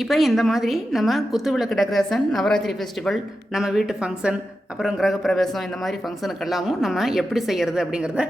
இப்போ இந்த மாதிரி நம்ம குத்துவிளக்கு டெக்கரேஷன் நவராத்திரி ஃபெஸ்டிவல் நம்ம வீட்டு ஃபங்க்ஷன் அப்புறம் கிரகப்பிரவேசம் இந்த மாதிரி ஃபங்க்ஷனுக்கெல்லாமும் நம்ம எப்படி செய்கிறது அப்படிங்கிறத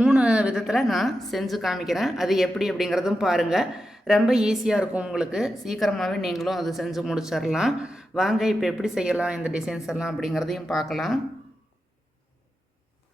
மூணு விதத்தில் நான் செஞ்சு காமிக்கிறேன். அது எப்படி அப்படிங்கிறதும் பாருங்கள் ரொம்ப ஈஸியாக இருக்கும் உங்களுக்கு. சீக்கிரமாகவே நீங்களும் அது செஞ்சு முடிச்சிடலாம் வாங்க இப்போ எப்படி செய்யலாம் இந்த டிசைன்ஸ் எல்லாம் அப்படிங்கிறதையும் பார்க்கலாம்.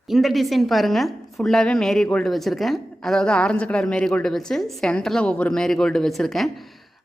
இந்த டிசைன் பாருங்கள் ஃபுல்லாகவே மேரிகோல்டு வச்சுருக்கேன். அதாவது ஆரஞ்சு கலர் மேரி கோல்டு வச்சு சென்டரில் ஒவ்வொரு மேரிகோல்டு வச்சுருக்கேன்.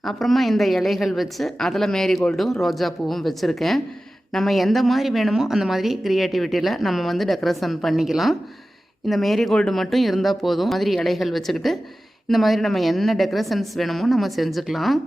அப்புறமா இந்த இலைகள் வச்சு அதில் மேரிகோல்டும் ரோஜா பூவும் வச்சுருக்கேன். நம்ம எந்த மாதிரி வேணுமோ அந்த மாதிரி க்ரியேட்டிவிட்டியில் நம்ம வந்து டெக்கரேஷன் பண்ணிக்கலாம். இந்த மேரிகோல்டு மட்டும் இருந்தால் போதும். மாதிரி இலைகள் வச்சுக்கிட்டு இந்த மாதிரி நம்ம என்ன டெக்கரேஷன்ஸ் வேணுமோ நம்ம செஞ்சுக்கலாம்.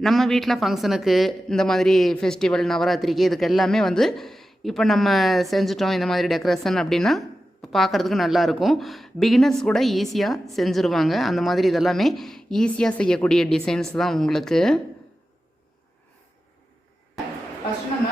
நம்ம வீட்டில் ஃபங்க்ஷனுக்கு இந்த மாதிரி ஃபெஸ்டிவல் நவராத்திரிக்கு இதுக்கு எல்லாமே வந்து இப்போ நம்ம செஞ்சுட்டோம் இந்த மாதிரி டெக்கரேஷன் அப்படின்னா பார்க்குறதுக்கு நல்லாயிருக்கும். பிகினர்ஸ் கூட ஈஸியாக செஞ்சுருவாங்க. அந்த மாதிரி இதெல்லாமே ஈஸியாக செய்யக்கூடிய டிசைன்ஸ் தான் உங்களுக்கு. ஃபஸ்ட் நம்ம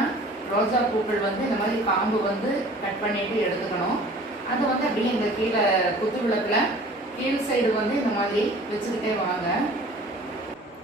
ரோஜா பூக்கள் வந்து இந்த மாதிரி காம்பு வந்து கட் பண்ணிட்டு எடுத்துக்கணும். அது வந்து அப்படியே இந்த கீழே குத்து விளக்கில் கீழ் சைடு வந்து இந்த மாதிரி வச்சுக்கிட்டே வாங்க.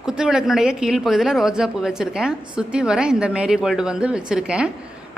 குத்து விளக்கினுடைய கீழ் பகுதியில் ரோஜா பூ வச்சுருக்கேன். சுற்றி வர இந்த மேரிகோல்டு வந்து வச்சுருக்கேன்.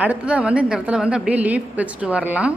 அடுத்ததாக வந்து இந்த இடத்துல வந்து அப்படியே லீஃப் வச்சுட்டு வரலாம்.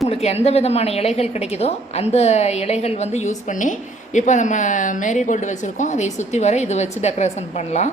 உங்களுக்கு எந்த விதமான இலைகள் கிடைக்குதோ அந்த இலைகள் வந்து யூஸ் பண்ணி இப்போ நம்ம மேரிகோல்டு வச்சுருக்கோம். அதை சுற்றி வர இது வச்சு டெக்கரேஷன் பண்ணலாம்.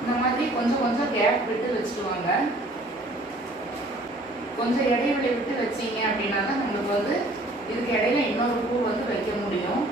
இந்த மாதிரி கொஞ்சம் கொஞ்சம் கேப் விட்டு வச்சுட்டு வாங்க கொஞ்சம் இடைவெளி விட்டு வச்சீங்க அப்படின்னா தான் நம்மளுக்கு வந்து இதுக்கு இடையில இன்னொரு பூ வந்து வைக்க முடியும்.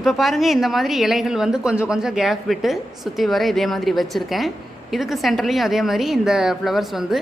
இப்போ பாருங்கள் இந்த மாதிரி இலைகள் வந்து கொஞ்சம் கொஞ்சம் கேப் விட்டு சுற்றி வர இதே மாதிரி வச்சுருக்கேன். இதுக்கு சென்டர்லேயும் அதே மாதிரி இந்த ஃப்ளவர்ஸ் வந்து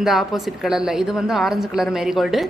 இந்த ஆப்போசிட் கலரில் இது வந்து ஆரஞ்சு கலர் மேரிகோல்டு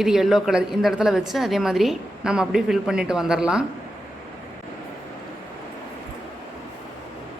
இது எல்லோ கலர் இந்த இடத்துல வச்சு அதே மாதிரி நம்ம அப்படியே ஃபில் பண்ணிட்டு வந்துடலாம்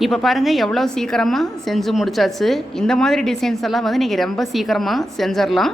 இப்போ பாருங்கள் எவ்வளோ சீக்கிரமாக செஞ்சு முடிச்சாச்சு. இந்த மாதிரி டிசைன்ஸ் எல்லாம் வந்து நீங்கள் ரொம்ப சீக்கிரமாக செஞ்சிடலாம்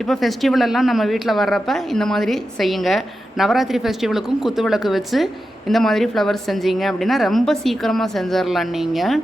இப்போ ஃபெஸ்டிவல் எல்லாம் நம்ம வீட்டில் வர்றப்ப இந்த மாதிரி செய்யுங்க. நவராத்திரி ஃபெஸ்டிவலுக்கும் குத்து விளக்கு வச்சு இந்த மாதிரி ஃப்ளவர்ஸ் செஞ்சீங்க அப்படின்னா ரொம்ப சீக்கிரமாக செஞ்சிடலாம் நீங்கள்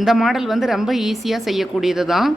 இந்த மாடல் வந்து ரொம்ப ஈஸியாக செய்யக்கூடியது தான்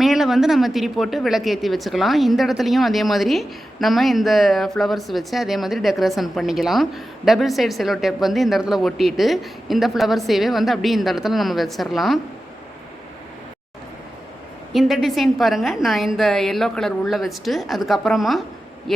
மேலே வந்து நம்ம திரி போட்டு விளக்கேற்றி வச்சுக்கலாம். இந்த இடத்துலையும் அதே மாதிரி நம்ம இந்த ஃப்ளவர்ஸ் வச்சு அதே மாதிரி டெக்கரேஷன் பண்ணிக்கலாம். டபுள் சைடு செலோ டேப் வந்து இந்த இடத்துல ஒட்டிட்டு இந்த ஃப்ளவர்ஸேவே வந்து அப்படியே இந்த இடத்துல நம்ம வச்சிடலாம் இந்த டிசைன் பாருங்கள் நான் இந்த எல்லோ கலர் உள்ளே வச்சுட்டு அதுக்கப்புறமா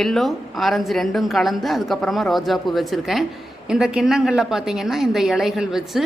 எல்லோ ஆரஞ்சு ரெண்டும் கலந்து அதுக்கப்புறமா ரோஜா பூ வச்சுருக்கேன். இந்த கிண்ணங்களில் பார்த்தீங்கன்னா இந்த இலைகள் வச்சு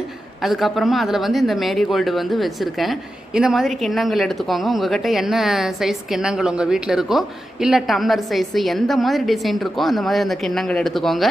அதுக்கப்புறமா அதில் வந்து இந்த மேரிகோல்டு வந்து வச்சுருக்கேன். இந்த மாதிரி கிண்ணங்கள் எடுத்துக்கோங்க. உங்கள்கிட்ட என்ன சைஸ் கிண்ணங்கள் உங்கள் வீட்டில் இருக்கோ இல்லை டம்ளர் சைஸு எந்த மாதிரி டிசைன் இருக்கோ அந்த மாதிரி அந்த கிண்ணங்கள் எடுத்துக்கோங்க.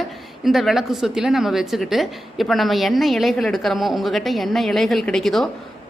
இந்த விளக்கு சுற்றில நம்ம வச்சுக்கிட்டு இப்போ நம்ம என்ன இலைகள் எடுக்கிறோமோ உங்கள்கிட்ட என்ன இலைகள் கிடைக்குதோ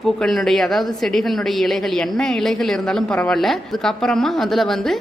பூக்களினுடைய அதாவது செடிகளினுடைய இலைகள் என்ன இலைகள் இருந்தாலும் பரவாயில்ல. அதுக்கப்புறமா அதில் வந்து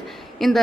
இந்த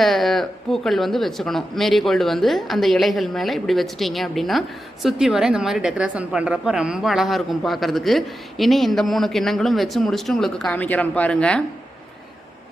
பூக்கள் வந்து வச்சுக்கணும். மேரிகோல்டு வந்து அந்த இலைகள் மேலே இப்படி வச்சுட்டீங்க அப்படின்னா சுற்றி வர இந்த மாதிரி டெக்கரேஷன் பண்ணுறப்ப ரொம்ப அழகாக இருக்கும் பார்க்குறதுக்கு இனி இந்த மூணு கிண்ணங்களும் வச்சு முடிச்சுட்டு உங்களுக்கு காமிக்கிறேன் பாருங்கள்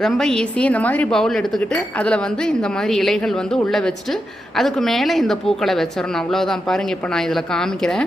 ரொம்ப ஈஸி இந்த மாதிரி பவுல் எடுத்துக்கிட்டு அதில் வந்து இந்த மாதிரி இலைகள் வந்து உள்ளே வச்சுட்டு அதுக்கு மேலே இந்த பூக்களை வச்சிடணும். அவ்வளோதான் பாருங்கள் இப்போ நான் இதில் காமிக்கிறேன்.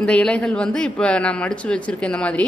இந்த இலைகள் வந்து இப்போ நான் மடித்து வச்சுருக்கேன் இந்த மாதிரி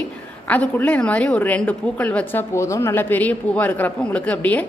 அதுக்குள்ளே இந்த மாதிரி ஒரு ரெண்டு பூக்கள் வச்சா போதும். நல்ல பெரிய பூவாக இருக்கிறப்ப உங்களுக்கு அப்படியே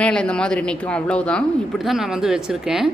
மேலே இந்த மாதிரி நிற்கும் அவ்வளவுதான். இப்படி தான் நான் வந்து வச்சுருக்கேன்.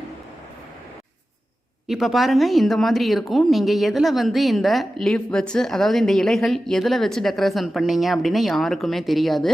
இப்போ பாருங்கள் இந்த மாதிரி இருக்கும். நீங்கள் எதில் வந்து இந்த லீஃப் வச்சு அதாவது இந்த இலைகள் எதில் வச்சு டெக்கரேஷன் பண்ணீங்க அப்படின்னு யாருக்குமே தெரியாது.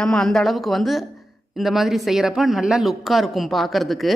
நம்ம அந்த அளவுக்கு வந்து இந்த மாதிரி செய்கிறப்ப நல்லா லுக்காக இருக்கும் பார்க்குறதுக்கு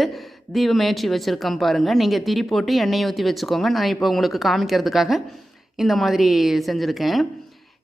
தீபமேற்றி வச்சுருக்கோம் பாருங்கள் நீங்கள் திரி போட்டு எண்ணெய் ஊற்றி வச்சுக்கோங்க. நான் இப்போ உங்களுக்கு காமிக்கிறதுக்காக இந்த மாதிரி செஞ்சுருக்கேன்.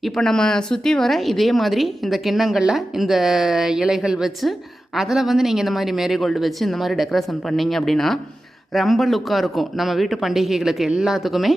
இப்போ நம்ம சுற்றி வர இதே மாதிரி இந்த கிண்ணங்களில் இந்த இலைகள் வச்சு அதில் வந்து நீங்கள் இந்த மாதிரி மேரிகோல்டு வச்சு இந்த மாதிரி டெக்கரேஷன் பண்ணிங்க அப்படின்னா ரொம்ப லுக்காக இருக்கும். நம்ம வீட்டு பண்டிகைகளுக்கு எல்லாத்துக்குமே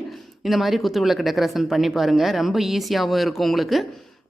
இந்த மாதிரி குத்து விளக்கு டெக்கரேஷன் பண்ணி பாருங்கள் ரொம்ப ஈஸியாகவும் இருக்கும் உங்களுக்கு.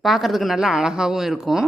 பார்க்குறதுக்கு நல்லா அழகாகவும் இருக்கும்.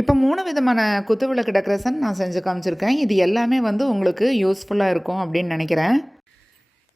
இப்போ மூணு விதமான குத்து விளக்கு டெக்கரேஷன் நான் செஞ்சு காமிச்சிருக்கேன். இது எல்லாமே வந்து உங்களுக்கு யூஸ்ஃபுல்லாக இருக்கும் அப்படின்னு நினைக்கிறேன்.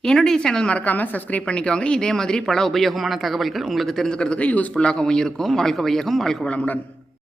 என்னுடைய சேனல் மறக்காமல் சப்ஸ்கிரைப் பண்ணிக்கோங்க. இதே மாதிரி பல உபயோகமான தகவல்கள் உங்களுக்கு தெரிஞ்சுக்கிறதுக்கு யூஸ்ஃபுல்லாகவும் இருக்கும். வாழ்க்கை வையகம் வாழ்க்கை வளமுடன்.